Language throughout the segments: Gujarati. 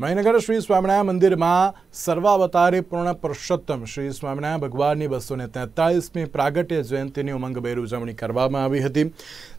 મણિનગર શ્રી સ્વામિનારાયણ મંદિરમાં સર્વાવતારી પૂર્ણ પુરુષોત્તમ. શ્રી સ્વામિનારાયણ ભગવાનની બસો ને તેતાલીસમી પ્રાગટ્ય જયંતિની ઉમંગભેર ઉજવણી કરવામાં આવી હતી.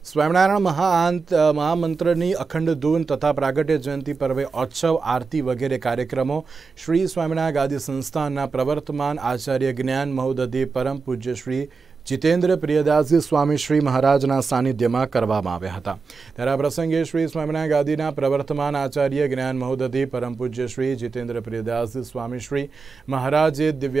સ્વામિનારાયણ મહાઆંત મહામંત્રની અખંડ ધૂન તથા પ્રાગટ્ય જયંતિ પર્વે ઓત્સવ આરતી વગેરે કાર્યક્રમો શ્રી સ્વામિનારાયણ ગાદી સંસ્થાનના પ્રવર્તમાન આચાર્ય જ્ઞાન મહોદધી પરમ પૂજ્ય શ્રી જીતેન્દ્ર પ્રિયદાસજી સ્વામી શ્રી મહારાજના સાનિધ્યમાં કરવામાં આવ્યા હતા. ત્યારે આ પ્રસંગે શ્રી સ્વામિનારાયણ ગાદીના પ્રવર્તમાન આચાર્ય જ્ઞાન મહોદધી પરમ પૂજ્ય શ્રી જીતેન્દ્ર પ્રિયદાસજી સ્વામી શ્રી મહારાજે દિવ્ય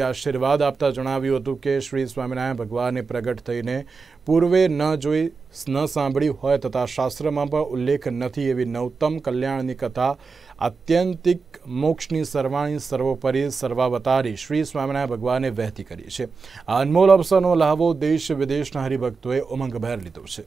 આશીર્વાદ આપતા જણાવ્યું હતું કે શ્રી સ્વામિનારાયણ ભગવાનને પ્રગટ થઈને પૂર્વે ન જોઈ ન સાંભળ્યું હોય તથા શાસ્ત્રમાં પણ ઉલ્લેખ નથી એવી નવતમ કલ્યાણની કથા આત્યંતિક મોક્ષની સર્વાણી સર્વોપરી સર્વાવતારી શ્રી સ્વામિનારાયણ ભગવાને વહેતી કરી છે. આ અનમોલ અવસરનો લહાવો દેશ વિદેશના હરિભક્તોએ ઉમંગભેર લીધો છે.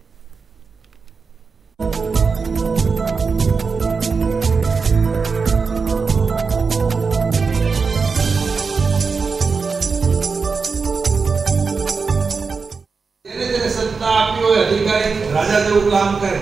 હોય અધિકારી રાજા જેવું કામ કરે.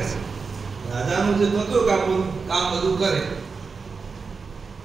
રાજાનું જે થતું કામ કામ બધું કરે.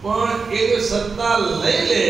પણ એ જો સત્તા લઈ લે,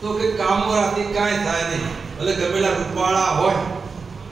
તો કે કામોરાથી કાંઈ થાય નહીં. ભલે ગમેલા રૂપાળા હોય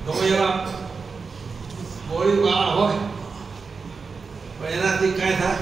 ગમે એવા મોડી વાળા હોય, પણ એનાથી કાંઈ થાય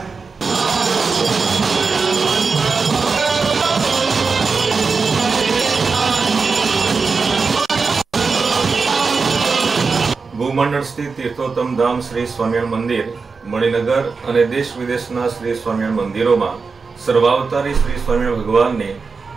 ભૂમંડળ સ્થિત તીર્થોત્તમ ધામ શ્રી સ્વામિનારાયણ મંદિર, મણિનગર અને દેશ વિદેશના શ્રી સ્વામિનારાયણ મંદિરોમાં સર્વાવતારી શ્રી સ્વામિનારાયણ ભગવાનની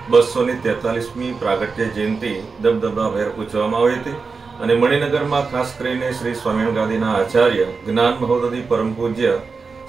બસો ની તેતાલીસમી પ્રાગટ્ય જયંતિ દબદબાભેર ઉજવવામાં આવી હતી અને મણિનગરમાં ખાસ કરીને શ્રી સ્વામિનારાયણ ગાદીના આચાર્ય જ્ઞાન મહોદધિ પરમ પૂજ્ય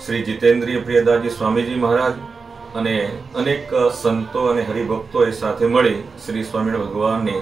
શ્રી જીતેન્દ્રિય પ્રિયદાજી સ્વામીજી મહારાજ અને અનેક સંતો અને હરિભક્તોએ સાથે મળી શ્રી સ્વામિનારાયણ ભગવાનની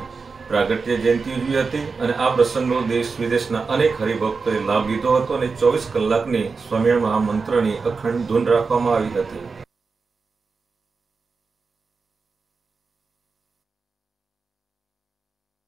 પ્રાગટ્ય જયંતિ ઉજવી હતી અને આ પ્રસંગનો દેશ વિદેશના અનેક હરિભક્તોએ લાભ લીધો હતો અને ચોવીસ કલાકની સ્વામિનારાયણ મહામંત્રની અખંડ ધૂન રાખવામાં આવી હતી.